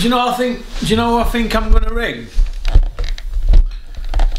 Do you know? I think. Do you know? I think I'm going to ring.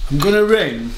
I'm going to ring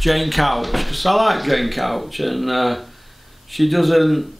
Jane Couch because I like Jane Couch and uh, she doesn't.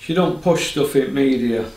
She don't push stuff in media.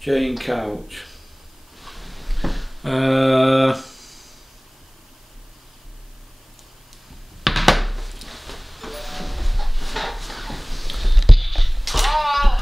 Jane Couch. Uh, Oh,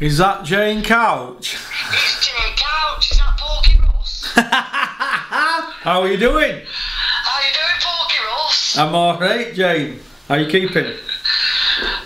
is that Jane Couch? it's Jane Couch. Is that Porky Ross? How are you doing? How are you doing, Porky Ross? I'm alright, Jane. How are you keeping?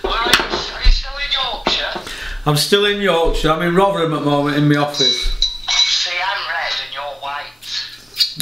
Well, are you, are you still in Yorkshire? I'm still in Yorkshire. I'm in Rotherham at the moment in my office. See, I'm red and you're white.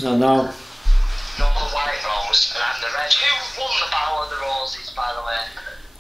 I know. You're the white rose and I'm the red. Who won the Battle of the Roses, by the way?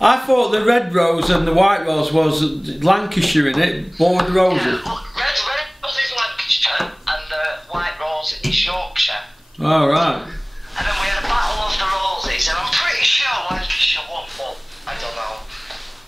I thought the red rose and the white rose was Lancashire in it. Were the Yeah, roses? look, red, red rose is Lancashire and the white rose is Yorkshire. All right. And then we had a Battle of the Roses and I'm pretty sure Lancashire won, but I don't know.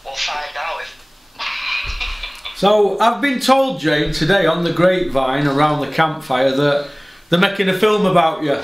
We'll find out if So I've been told, Jane, today on the grapevine around the campfire that they're making a film about you.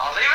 Are they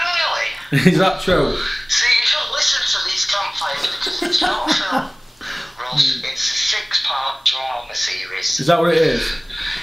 really? Is that true? See, it's not a film, Ross. Hmm. It's a six-part drama series. Is that what it is?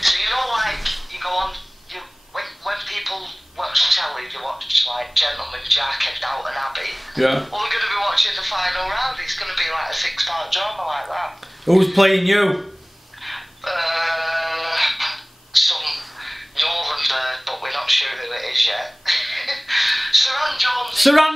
So you know, like you go on, you when when people watch telly, they watch like Gentleman Jack and Downton Abbey. Yeah. Well, we're going to be watching the final round. It's going to be like a six-part drama like that. Who's playing you?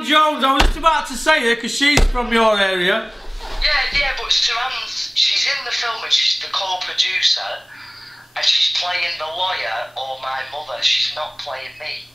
Jones. I was just about to say her because she's from your area. Yeah, yeah, but Suranne's she's in the film and she's the co-producer, and she's playing the lawyer or my mother. She's not playing me.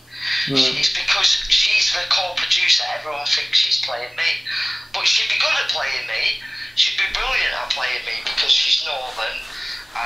She's because she's the co-producer. Everyone thinks she's playing me, but she'd be good at playing me. She'd be brilliant at playing me because she's northern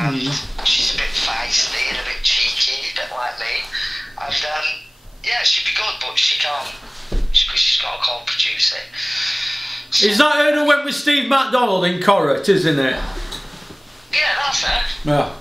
and she's a bit feisty and a bit cheeky, a bit like me. And um, yeah, she'd be good, but she can't because she's got a co-producer. Is that her who went with Steve McDonald in Corrie, isn't it? Yeah, that's her. Yeah.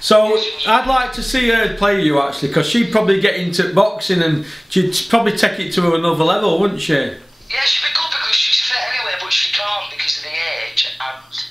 So I'd like to see her play you actually, because she'd probably get into boxing and she'd probably take it to another level, wouldn't she? Yeah, she'd be good because she's fit anyway, but she can't because of the age. And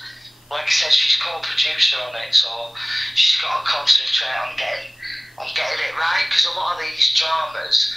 like I said, she's co-producer on it, so she's got to concentrate on getting on getting it right. Because a lot of these dramas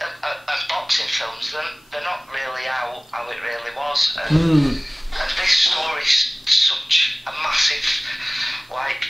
and boxing films, they're, they're not really how how it really was. And, hmm. and this story's such a massive, like,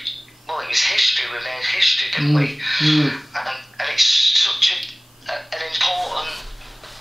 well, it was history. We made history, didn't hmm. we? Hmm. And, and it's such a, a, an important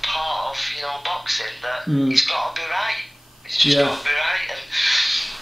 part of you know boxing that it's got to be right. It's just Yeah. got to be right. And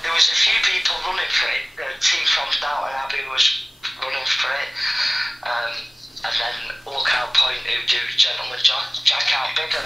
there was a few people running for it. The team from Downton Abbey was running for it. Um, and then Lookout Point who do Gentleman Jack, Jack out bigger.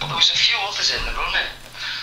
But there was a few others in the running.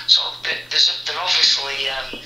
So they- they're obviously um,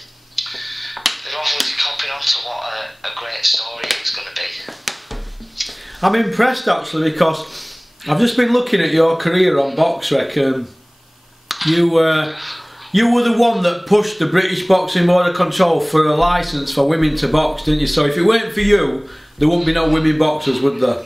they're obviously copying onto what a, a great story it's going to be. I'm impressed actually because I've just been looking at your career on BoxRec and you uh, you were the one that pushed the British Boxing Board of Control for a license for women to box, didn't you? So if it weren't for you, there wouldn't be no women boxers, would? There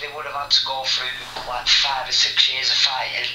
they would have had to go through like five or six years of fighting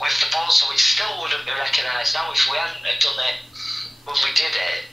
with the ball, so it still wouldn't be recognised now if we hadn't have done it when we did it.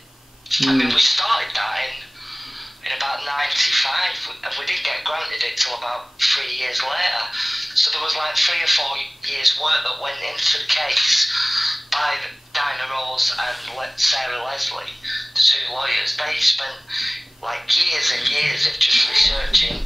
I mean, hmm. we started that in, in about 95, and we didn't get granted it till about three years later. So there was like three or four years' work that went into the case by Dinah Rose and Sarah Leslie, the two lawyers. They spent like years and years of just researching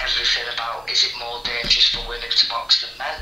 everything about is it more dangerous for women to box than men,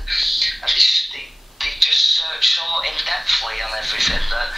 and they, they, they just searched so in depthly on everything that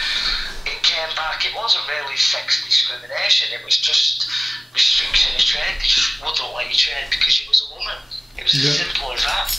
it came back. It wasn't really sex discrimination. It was just restriction of trade. They just wouldn't let you trade because you was a woman. It was as simple as that.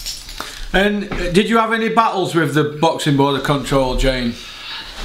And uh, did you have any battles with the Boxing Board of Control, Jane?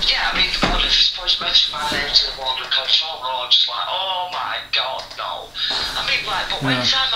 Yeah, I mean, God, I suppose was mentioned my name to the border control, and were just like, oh my god, no. I mean, like, but when Yeah. Simon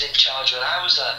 was in charge when I was there,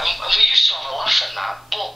and, and we used to have a laugh at that. But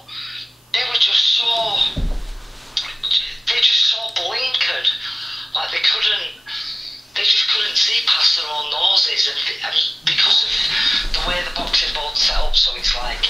they were just so, they just so blinkered, like they couldn't, they just couldn't see past their own noses, and, and because of the way the boxing board's set up, so it's like,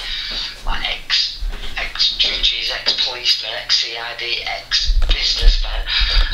like ex ex judges, ex policemen, ex CID, ex businessmen,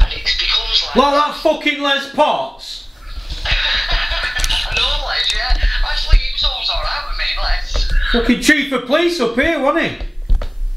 and it becomes like. Like that fucking Les Potts. I know, Les, yeah. Actually, he was always alright with me, Les. Fucking chief of police up here, wasn't he?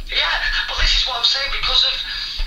Yeah, but this is what I'm saying because of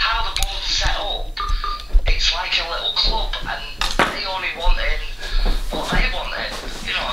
how the board's set up. It's like a little club, and they only want in what they want in. You know,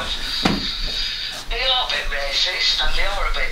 they are a bit racist and they are a bit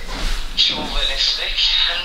chauvinistic, and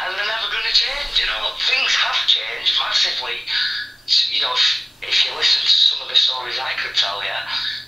and they're never going to change. You know, things have changed massively. You know, if, if you listen to some of the stories I could tell you,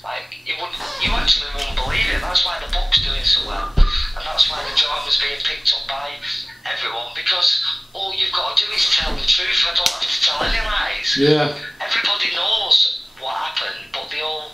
like you would, you actually wouldn't believe it. That's why the book's doing so well, and that's why the joint is being picked up by everyone because all you've got to do is tell the truth. I don't have to tell any lies. Yeah. Everybody knows what happened, but they all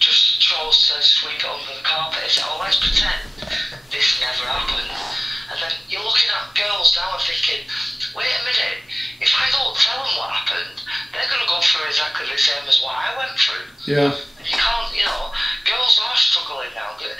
just chose to sweep it under the carpet and say, "Oh, let's pretend this never happened." And then you're looking at girls now and thinking, "Wait a minute! If I don't tell them what happened, they're going to go through exactly the same as what I went through." Yeah. You can't, you know, girls are struggling now. But,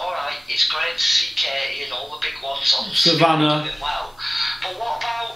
all right, it's great to see Katie and all the big ones on Savannah. doing well. But what about,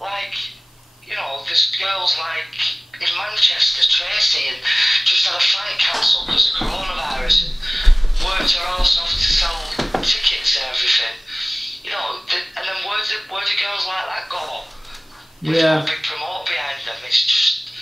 like, you know, there's girls like in Manchester, Tracy, and just had a fight cancelled because of coronavirus and worked her arse off to sell tickets and everything. You know, the, and then where do, where do girls like that go? Yeah. no big promoter behind them. It's just,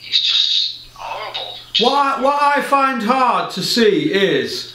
it's just horrible. Just What I, what I find hard to see is,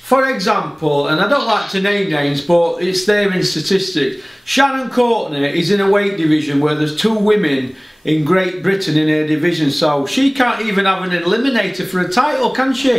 for example, and I don't like to name names, but it's there in statistics. Shannon Courtenay is in a weight division where there's two women in Great Britain in her division, so she can't even have an eliminator for a title, can she?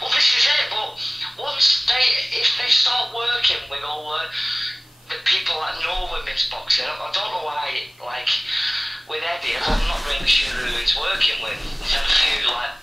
Well, this is it. But once they, if they start working with all the, the people that know women's boxing, I don't know why. Like with Eddie, I'm not really sure who he's working with. He's had a few like.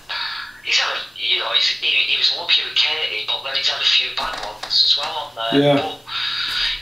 He's had a, you know, he's, he, he was lucky with Katie, but then he's had a few bad ones as well on there. Yeah. But,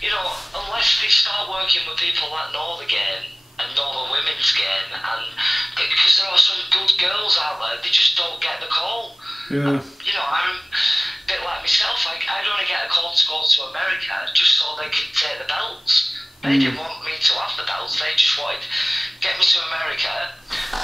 you know, unless they start working with people that know the game and know the women's game, and because there are some good girls out there, they just don't get the call Yeah. you know, I'm a bit like myself. Like, I'd only get a call to go to America just so they can take the belts. They mm. didn't want me to have the belts. They just wanted get me to America,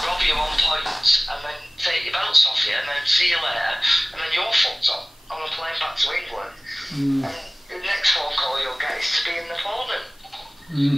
rob you on points, and then take your belts off you, and then see you later, and then you're fucked up on a plane back to England. Hmm. And the next phone call you'll get is to be in the opponent. Hmm.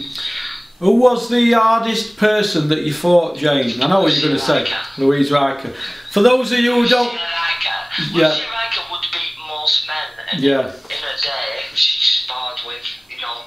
Who was the hardest person that you fought, James? I know what you're going to say. Louise Rijker. For those of you who don't. Rijker. Yeah. Rijker would beat most men Yeah. in a day. She sparred with, you know,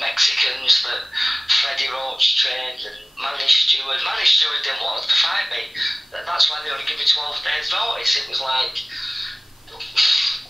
Mexicans that Freddie Roach trained and Manny Steward. Manny Steward didn't want to fight me. That's why they only give me 12 days notice. It was like,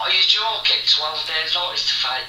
are you joking? 12 days notice to fight?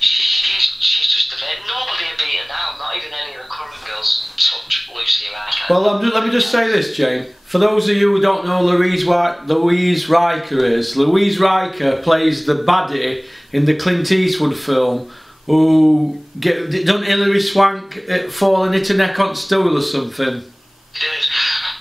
She, she's, she's just amazing. Nobody would beat her now, not even any of the current girls touch Lucy Rijker. Well, let me just say this, Jane. For those of you who don't know Louise, Louise Rijker is, Louise Rijker plays the baddie in the Clint Eastwood film who get don't Hilary Swank uh, fall and hit her neck on stool or something.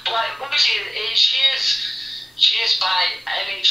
Like, what is she? is- She is, she is by any,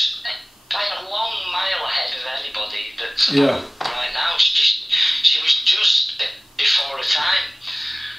by a long mile ahead of anybody that's Yeah. right now. She just, she was just before her time.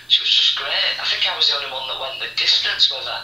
She was just great. I think I was the only one that went the distance with her.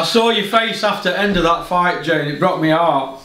I saw your face after the end of that fight, Jane. It broke me heart.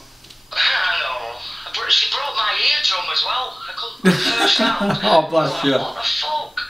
Oh, bless you. like, What the fuck?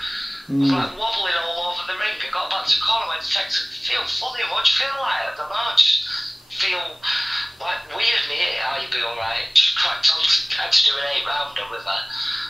Hmm. I was like wobbling all over the ring. I got back to corner, went to text. Feel funny. What do you feel like? I don't know. Just feel like weird. Me, how you be alright? Just cracked on. Had to do an eight rounder with her.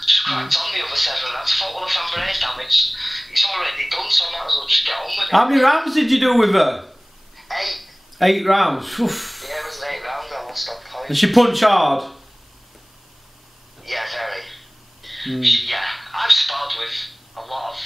Just hmm. cracked on the other seven. I thought, well, if I'm brain damage, it's already done, so I might as well just get on with it. How many rounds did you do with her? Eight. Eight rounds. Oof. Yeah, it was an eight rounder. I lost on point. And she punch hard. Yeah, very. Mm. She- Yeah, I've sparred with a lot of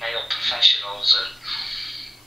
male professionals, and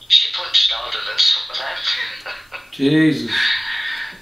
she punched harder than some of them. Jesus.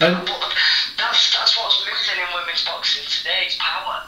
And but that's that's what's missing in women's boxing today. It's power.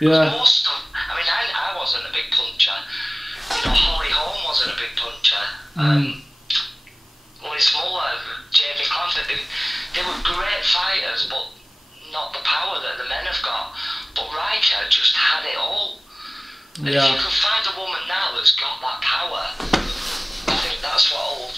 yeah, Most of, I mean, I, I wasn't a big puncher. You know, Holly Holm wasn't a big puncher. Um, And if you can find a woman now that's got that power, I think that's what'll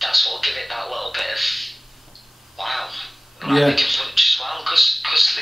that's what'll give it that little bit of wow. Like Yeah. They can punch as well because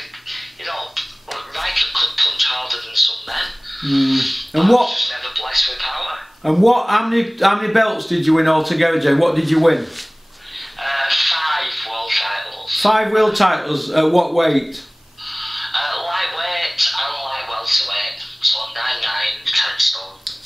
you know Rijker could punch harder than some men. mm. and what Just never blessed with power. and what? How many how many belts did you win altogether, Jay? What did you win? Uh, five world titles. Five world titles. At what weight?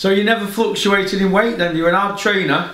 So you never fluctuated in weight then? You were an hard trainer.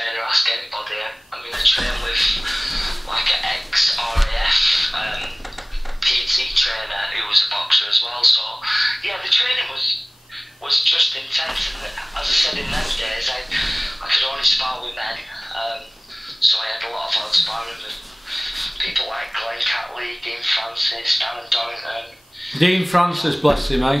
Dean Francis, bless him, eh?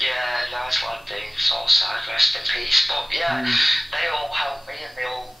Yeah, nice lad, Dean. So sad, rest in peace. But yeah, they all helped me and they all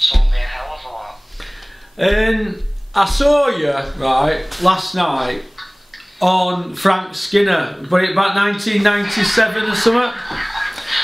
told me a hell of a lot. And I saw you right last night on Frank Skinner, but it about 1997 or something.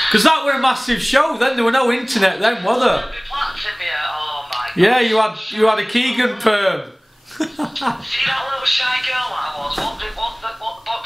Because that were a massive show. Then there were no internet. Then were there? They planted me at, oh. Yeah, you had you had a Keegan perm. See that little shy girl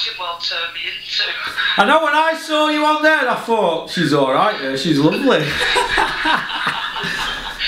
boxing world turned me into? I know when I saw you on there, I thought she's all right. Yeah, she's lovely.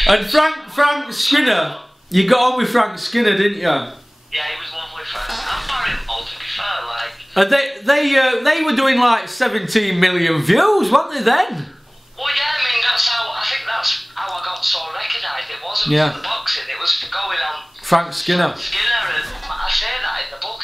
and Frank Frank Skinner, you got on with Frank Skinner, didn't you? Yeah, he was lovely first. I'm married old to be fair, like. And they they uh, they were doing like 17 million views, weren't they then? Well, yeah, I mean, that's how, I think that's how I got so recognised. It wasn't Yeah. for the boxing, it was for going on Frank Skinner. Skinner, and I say that in the book.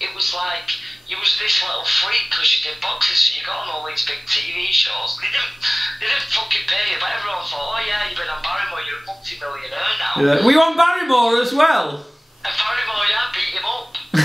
It was like you was this little freak because you did boxing, so you got on all these big TV shows. They didn't, they didn't fucking pay you, but everyone thought, oh yeah, you've been on Barrymore, you're a multi-millionaire now. Yeah. Were you on Barrymore as well? And Barrymore, yeah, beat him up.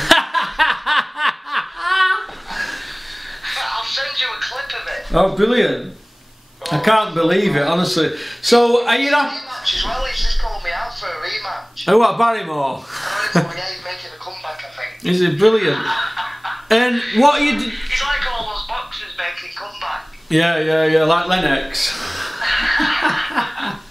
I'll send you a clip of it. Oh, brilliant! I oh. can't believe it, honestly. So, are you not? Rematch as well. He's just called me out for a rematch. Oh, what Barrymore? Oh, yeah, he's making a comeback, I think. Is it brilliant? And what are you? D- He's like all those boxers making comeback. yeah, yeah, yeah, like Lennox.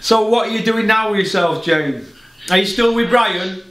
so, what are you doing now with yourself, Jane? Are you still with Brian?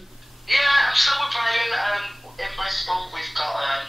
Yeah, I'm still with Brian. Um, in Bristol, we've got, um,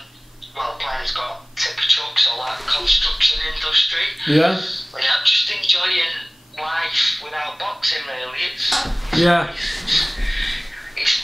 well, Brian's got tipper trucks, all that construction industry. Yeah. But yeah, I'm just enjoying life without boxing, really. It's, Yeah. it's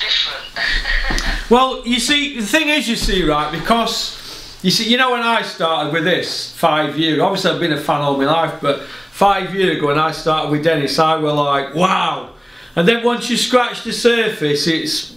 different. Well, you see, the thing is, you see, right, because you see, you know, when I started with this five years, obviously I've been a fan all my life, but five years ago when I started with Dennis, I were like, wow. And then once you scratch the surface, it's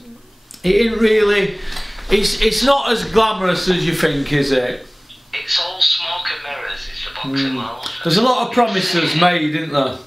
it isn't really, it's it's not as glamorous as you think, is it? it's all smoke and mirrors, is the boxing hmm. world. There's a lot of promises made, isn't there?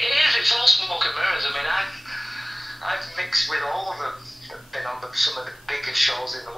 It is, it's all smoke and mirrors. I mean, I've, I've mixed with all of them. I've been on the, some of the biggest shows in the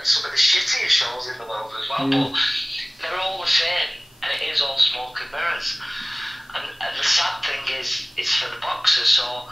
world and, and some of the shittiest shows in the world as well. Mm. But they're all the same, and it is all smoke and mirrors. And, and the sad thing is, it's for the boxers. So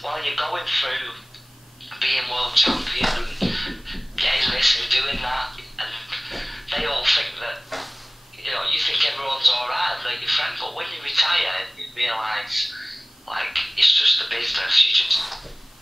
while you're going through being world champion and getting this and doing that, and they all think that you know, you think everyone's alright, like your friend, but when you retire, you realise, like, it's just a business. You just,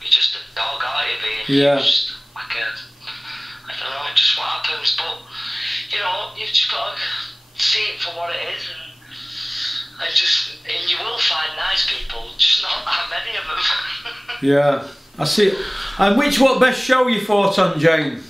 you're just a dog, aren't you? Being Yeah. used like a, I don't know, just what happens. But you know, you've just got to see it for what it is, and I just, and you will find nice people, just not that many of them. Yeah, I see. And which what best show you fought on, Jane?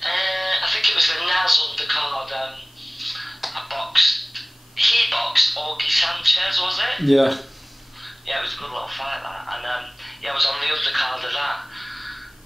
Uh, I think it was the Naz undercard. Um, I boxed. He boxed Augie Sanchez, was it? Yeah. Yeah, it was a good little fight that. And um, yeah, I was on the undercard of that.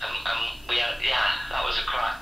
And, and we had, yeah,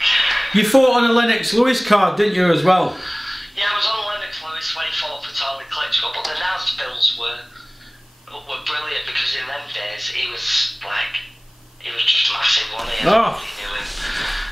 You fought on a Lennox Lewis card, didn't you, as well? Yeah, I was on Lennox Lewis when he fought for Tommy Klitschko, but the Naz bills were were brilliant because in them days he was like he was just massive, wasn't he? Oh. You knew him.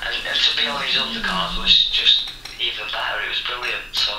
And, and to be on his undercard was just even better. It was brilliant. So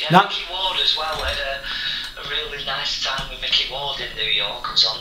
yeah, That- Mickey Ward as well. Had a, a really nice time with Mickey Ward in New York. I was on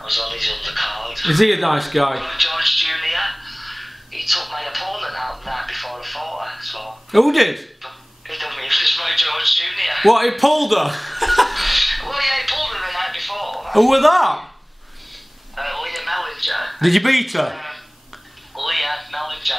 I was on his undercard. Is he a nice guy? Jones Jr. He took my opponent out the night before I fought her, so Who did? he done me if it's Roy Jones Jr. What, he pulled her? Well, yeah, he pulled her the night before. Who were that? Uh, Leah Mellinger. Did you beat her? Um, Leah Mellinger.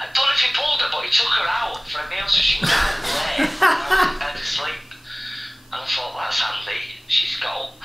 I don't know if he pulled her, but he took her out for a meal so she was out late. and I was bed asleep. And I thought, that's handy. She's got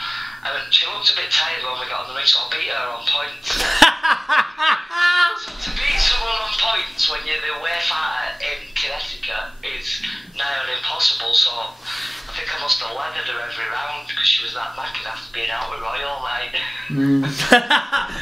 up. And she looked a bit tired when we got on the ring, so I beat her on points. to beat someone on points when you're the way fighter in Connecticut is nigh on impossible, so I think I must have leathered her every round because she was that knackered after being out with Roy all mm. night.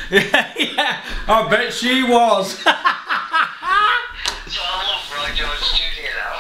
yeah, yeah, I bet she was. So I love Roy Jones Jr. now.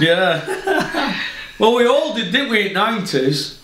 yeah. well, we all did, didn't we, in 90s?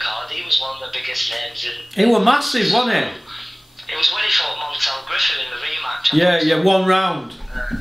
Undercard, he was one of the biggest names in. He was massive, wasn't he? It was when he fought Montel Griffin in the rematch. I Yeah, yeah, one round. Uh,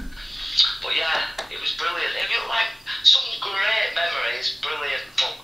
but yeah, it was brilliant. It was like some great memories, brilliant. But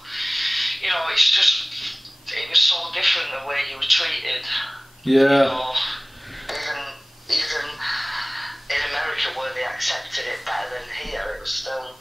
you know, it's just it was so different the way you were treated. You Yeah. know, even even in America where they accepted it better than here, it was still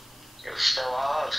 it was still hard.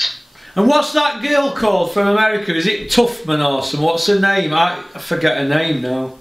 And what's that girl called from America? Is it Tuffman or something? What's her name? I, I forget her name now.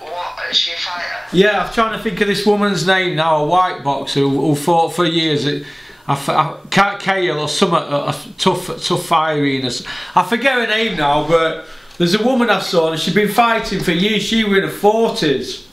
What is she a fighter? Yeah, I'm trying to think of this woman's name now. A white boxer who, who fought for years. I, I can't Kale or some a, tough tough firing. I forget her name now, but there's a woman I saw and she'd been fighting for years. She was in her forties.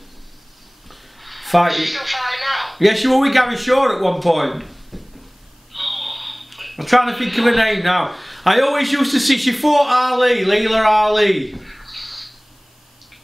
Fighting. still fighting now? Yeah, she was with Gary Shaw at one point. I'm trying to think of her name now. I always used to see she fought Ali, Laila Ali.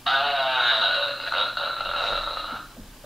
Uh,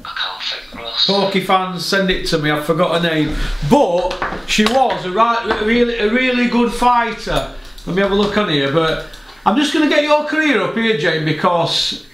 I can't think, Ross. Porky fans, send it to me. I forgot her name, but she was a, right, a really, a really good fighter. Let me have a look on here. But I'm just going to get your career up here, Jane, because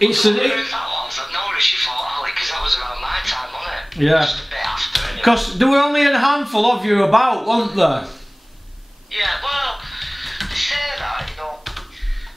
it's a, don't it, that was. I know that she fought Ali because that was around my time, wasn't it? Yeah. Just a bit after. Because there were only a handful of you about, weren't there? Yeah, well, they say that, you know,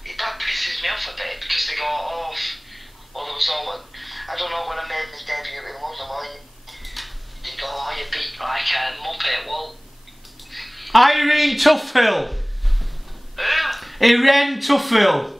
it, that pisses me off a bit because they go, oh, well, there was one. I don't know when I made my debut in London, well, you, you go, oh, you beat like a Muppet. Well, Erin Toughill. who? Erin Toughill.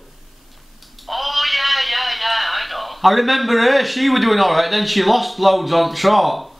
Oh, yeah, yeah, yeah, I know. I remember her. She was doing all right. Then she lost loads on trot.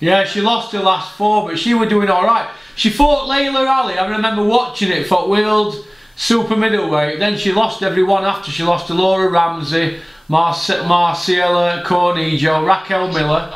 Yeah, she lost her last four, but she were doing all right. She fought Laila Ali. I remember watching it. Fought World Super Middleweight. Then she lost everyone after. She lost to Laura Ramsey, Marce- Marcela Cornijo, Raquel Miller,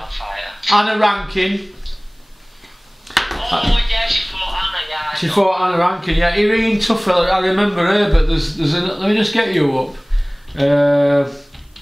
Anna Rankin. Oh, yeah, she fought Anna, yeah. She fought Anna Rankin. Yeah, Erin Toughill. I remember her, but there's there's. An, let me just get you up. Uh,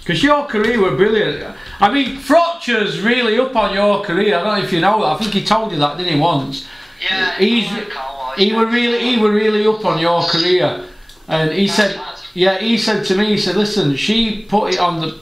Because your career were brilliant. I mean, Frotcher's really up on your career. I don't know if you know that. I think he told you that, didn't he, once? Yeah, He's he were really he were really up on your career, and he said yeah he said to me he said listen she put it on the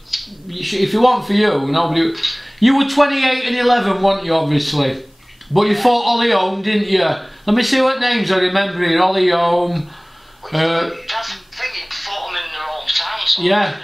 if you want for you nobody you were 28 and 11 weren't you obviously but you fought Holly Holm didn't you let me see what names I remember here Holly Holm Well, uh, That's the thing, you fought them in their own town, so Yeah.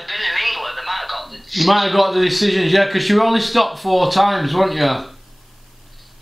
You might have got the decisions yeah because you were only stopped four times weren't you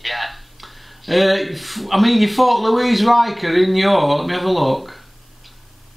Yeah. Uh, I mean, you fought Louise Rijker in your. Let me have a look.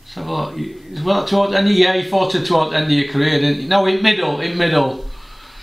Let's have a look. You- Well, toward the end, of- yeah, you fought her toward the end of your career, didn't you? No, in middle, in middle.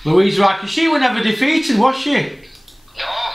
Louise Rijker. She was never defeated, was she? No.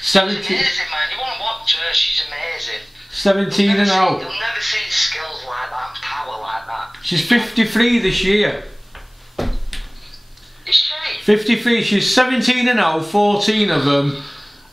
She's 17, amazing, man. You want to watch her, she's amazing. 17 and 0. see- You'll never see skills like that, power like that. She's 53 this year. Is she? 53. She's 17 and 0. 14 of them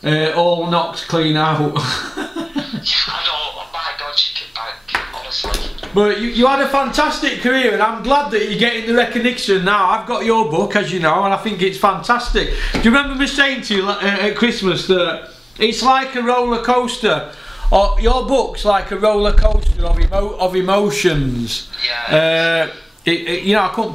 uh, all knocked clean out. I don't, oh god, she can back, honestly. But you, you had a fantastic career, and I'm glad that you're getting the recognition now. I've got your book, as you know, and I think it's fantastic. Do you remember me saying to you uh, at Christmas that it's like a roller coaster? Or your book's like a roller coaster of, emo- of emotions. Yeah. Uh, it, it, you know, I couldn't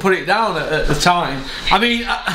put it down at, at the time. I mean, uh, I,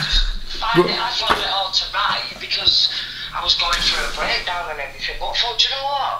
find it, I found it hard to write because I was going through a breakdown and everything. But I thought, do you know what?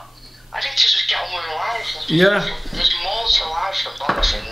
I need to just get on with my life. There's, Yeah. There's more to life than boxing.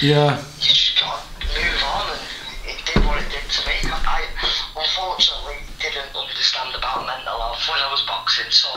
yeah, You just got to move on, and it did what it did to me. I unfortunately didn't understand about mental health when I was boxing, so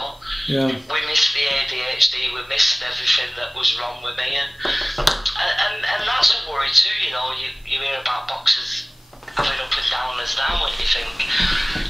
yeah, we missed the ADHD, we missed everything that was wrong with me, and and, and that's a worry too. You know, you, you hear about boxers having up and downers now, and you think,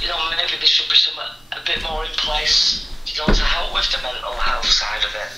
you know, maybe there should be some a bit more in place, you know, to help with the mental health side of it.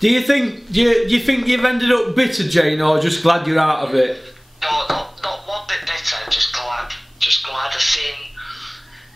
Do you think do you, do you think you've ended up bitter, Jane, or just glad you're out of it? No, not, not one bit bitter. Just glad, just glad I seen,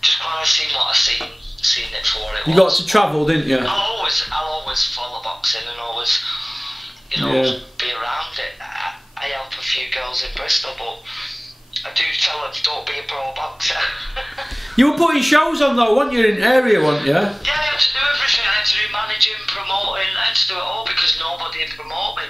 just glad I seen what I seen, seen it for it. You got to travel, didn't you? I'll always, I'll always follow boxing and always, you know, Yeah. be around it. I, I help a few girls in Bristol, but I do tell them don't be a pro boxer. You were putting shows on though, weren't you, in area, weren't you? yeah, I had to do everything. I had to do managing, promoting. I had to do it all because nobody would promote me.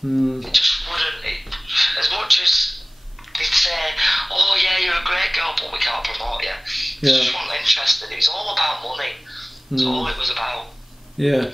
Hmm. It just wouldn't. It, as much as they'd say, "Oh yeah, you're a great girl," but we can't promote you. Yeah. just weren't interested. It was all about money. That's hmm. all it was about. Yeah.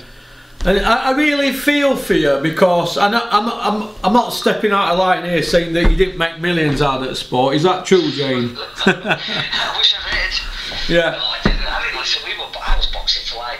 And I, I really feel for you because I know, I'm, I'm, I'm not stepping out of line here saying that you didn't make millions out of the sport. Is that true, Jane? I wish I did. Yeah. No, I didn't. I mean, listen, we were. I was boxing for like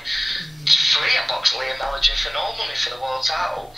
free. I boxed Leah Mellinger for no money for the world title.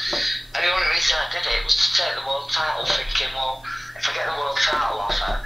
And the only reason I did it was to take the world title, thinking, well, if I get the world title offer,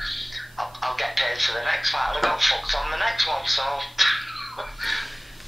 I'll, I'll get paid for the next fight. And I got fucked on the next one, so.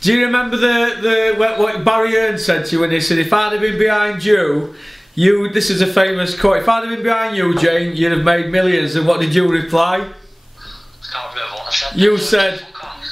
Do you remember the, the what, what Barry Hearn said to you when he said, if I'd have been behind you, you, this is a famous quote, if I'd have been behind you, Jane, you'd have made millions. And what did you reply? Can't remember what I said. You said,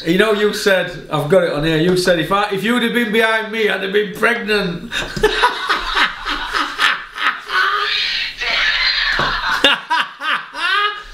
you know, you said, I've got it on here, you said, if I, if you'd have been behind me, I'd have been pregnant.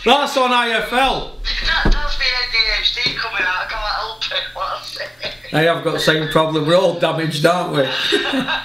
That's on IFL. That, that's the ADHD coming out. I can't help it. Hey, I've got the same problem. We're all damaged, aren't we?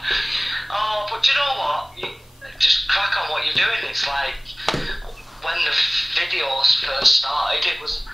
Oh, but you know what? You just crack on what you're doing. It's like when the videos first started, it was,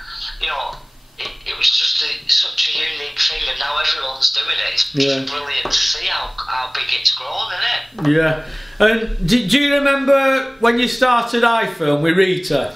you know, it, it was just a, such a unique thing, and now everyone's doing it. It's Yeah. just brilliant to see how, how big it's grown, isn't it? Yeah. And do, do you remember when you started iFilm with Rita?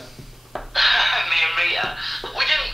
Me and Rita, we didn't,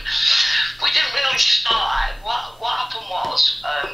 we didn't really start. What what happened was, um,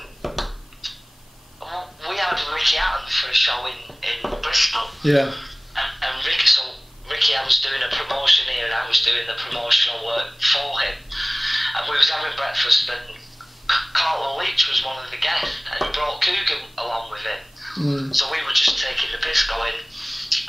we had Ricky Hatton for a show in, in Bristol. Yeah. and, and Ricky, so Ricky, I was doing a promotion here, and I was doing the promotional work for him. And we was having breakfast, and C- Carlo Leach was one of the guests, and he brought Kugan along with him. Mm. So we were just taking the piss, going,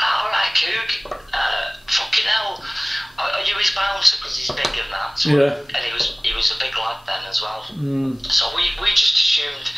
"Ah, "All right, Coog, uh, fucking hell, are, are you his bouncer? Because he's big and that." So, Yeah. And he was he was a big lad then as well. Mm. So we, we just assumed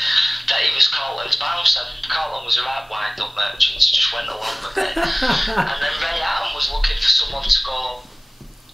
that he was Carlton's bouncer. Carlton was a right wind up merchant, so just went along with it. and then Ray Allen was looking for someone to go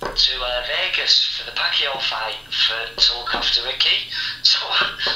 to uh, Vegas for the Pacquiao fight for, to look after Ricky. So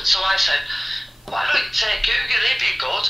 so I said, why don't you take Kugan? He'd be good.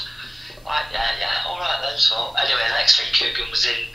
Like, yeah, yeah, alright then. So anyway, the next thing Kugan was in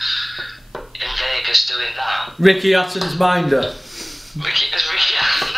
in Vegas doing that. Ricky Hatton's minder. Ricky, as Ricky Allen.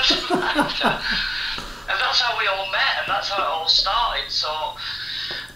and that's how we all met, and that's how it all started. So,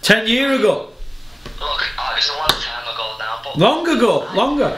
Ten year ago. look, oh, it was a long time ago now, but Long ago. Longer.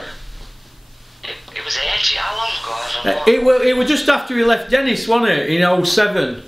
it, it was ages. How long ago? I don't know. It was, it was just after we left Dennis, wasn't it? In 07.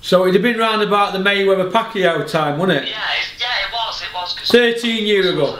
So it'd have been round about the Mayweather Pacquiao time, wasn't it? yeah, it, yeah, it was. It was. Cause 13 year ago.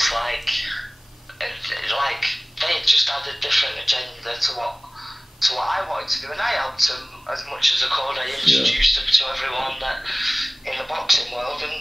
Else, like, it- like they just had a different agenda to what, to what I wanted to do, and I helped them as much as I could. I introduced them to everyone that in the boxing world, and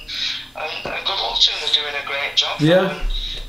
and, and good luck to them. They're doing a great job. Yeah. And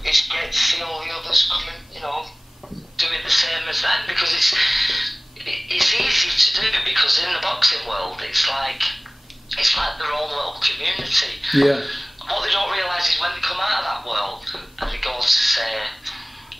it's great to see all the others coming, you know, doing the same as them because it's it's easy to do because in the boxing world, it's like it's like their own little community. Yeah. What they don't realise is when they come out of that world and they go to say,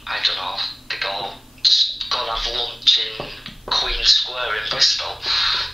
I don't know, they go just go and have lunch in Queen Square in Bristol.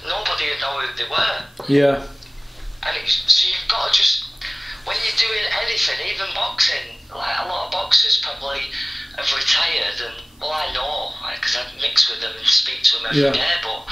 Nobody would know who they were. Yeah. And it's, so you've got to just, when you're doing anything, even boxing, like a lot of boxers probably have retired, and well, I know because I mix with them and speak to them every day. Yeah. But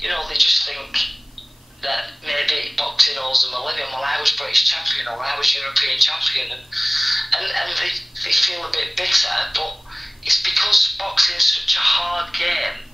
you know, they just think that maybe boxing owes them a living. Well, I was British champion, or I was European champion, and and, and they, they feel a bit bitter. But it's because boxing is such a hard game.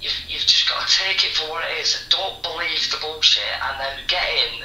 You've, you've just got to take it for what it is. Don't believe the bullshit, and then get in,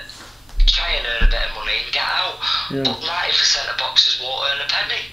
try and earn a bit of money, and get out. Yeah. But ninety percent of boxers won't earn a penny.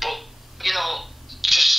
But you know,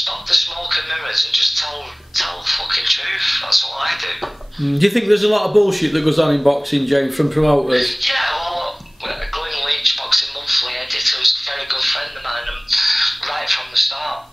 stop the smoke and mirrors and just tell tell the fucking truth. That's what I do. Mm, Do you think there's a lot of bullshit that goes on in boxing, James, from promoters? Yeah, well, Glyn Leach, Boxing Monthly editor, was a very good friend of mine, and right from the start,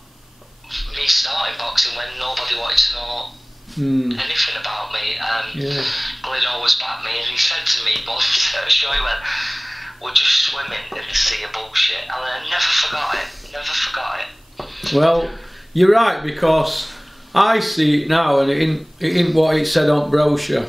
me starting boxing when nobody wanted to know Mm. anything about me, um, Yeah. Glenn always backed me, and he said to me, "Boy, at a show, he went, we're just swimming in the sea of bullshit," and I never forgot it, never forgot it. Well, you're right because I see it now, and it ain't, it ain't what it said on brochure.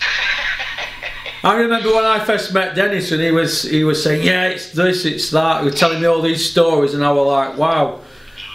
I remember when I first met Dennis, and he was he was saying, "Yeah, it's this, it's that." He was telling me all these stories, and I was like, "Wow."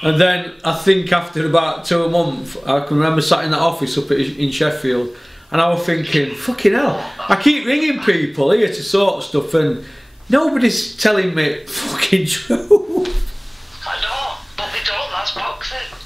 And then I think after about two months, I can remember sat in that office up in Sheffield, and I was thinking, "Fucking hell!" I keep ringing people here to sort stuff, and nobody's telling me fucking truth. I know, but they don't. That's boxing.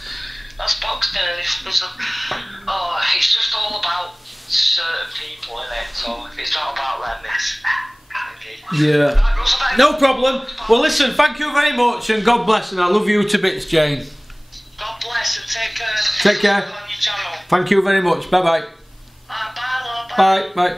It's, oh, it's just all about certain people, in it? So if it's not about them, it's. Yeah. Right, Russell, thank- No problem. Well, listen, thank you very much, and God bless, and I love you to bits, Jane. God bless and take care. Take care. On your channel. Thank you very much. Bye bye. Ah, bye. Bye. Bye bye.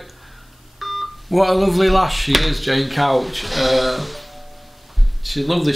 What a lovely lass she is, Jane Couch. Uh, she's lovely.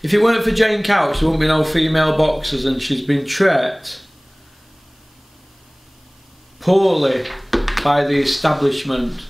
If it weren't for Jane Couch, there wouldn't be no female boxers, and she's been treated poorly by the establishment.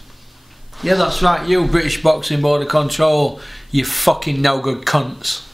Yeah, that's right, you British Boxing Board of Control, you fucking no good cunts.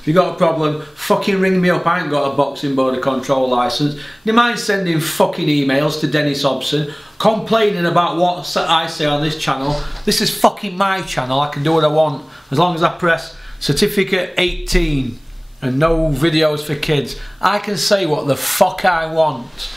If you got a problem, fucking ring me up. I ain't got a Boxing Board of Control license. Do you mind sending fucking emails to Dennis Hobson complaining about what I say on this channel? This is fucking my channel. I can do what I want as long as I press certificate 18 and no videos for kids. I can say what the fuck I want.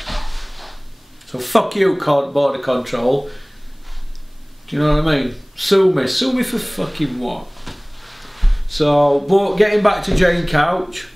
So fuck you, Board Control. Do you know what I mean? Sue me. Sue me for fucking what? So, but getting back to Jane Couch,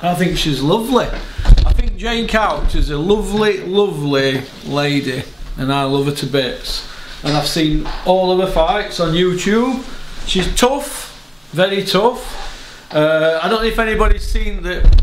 I think she's lovely. I think Jane Couch is a lovely, lovely lady, and I love her to bits. And I've seen all of her fights on YouTube. She's tough, very tough. Uh, I don't know if anybody's seen the.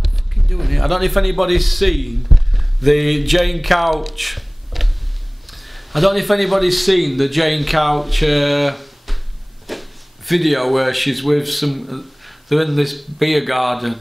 Doing it. I don't know if anybody's seen the Jane Couch. I don't know if anybody's seen the Jane Couch. Uh, video where she's with some they're in this beer garden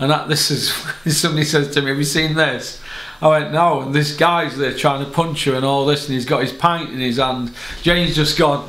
and that this is somebody says to me have you seen this I went no and this guy's there trying to punch her and all this and he's got his pint in his hand Jane's just gone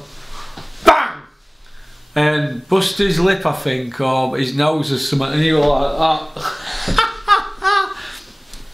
and bust his lip I think or his nose or something. And he was like that.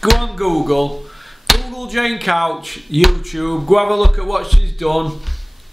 Go on Google. Google Jane Couch YouTube. Go have a look at what she's done.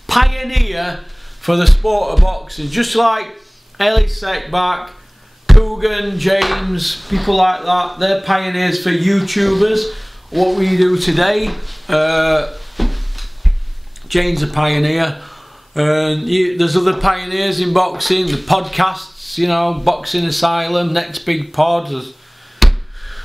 Pioneer for the sport of boxing, just like Ellie Seckback, Kugan, James, people like that. They're pioneers for YouTubers. What we do today, uh, Jane's a pioneer, and you, there's other pioneers in boxing. The podcasts, you know, Boxing Asylum, Next Big Pod. There's,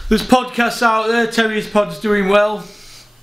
there's podcasts out there. Terry's Pod's doing well.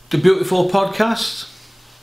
The Beautiful Podcast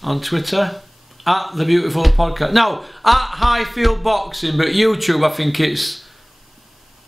on Twitter at the beautiful podcast. No, at Highfield Boxing, but YouTube I think it's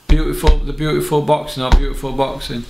beautiful. The beautiful boxing or beautiful boxing.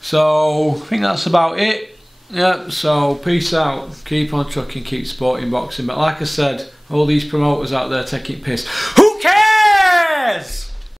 So I think that's about it. Yep. So peace out. Keep on trucking. Keep sporting boxing. But like I said, all these promoters out there taking piss. Who cares?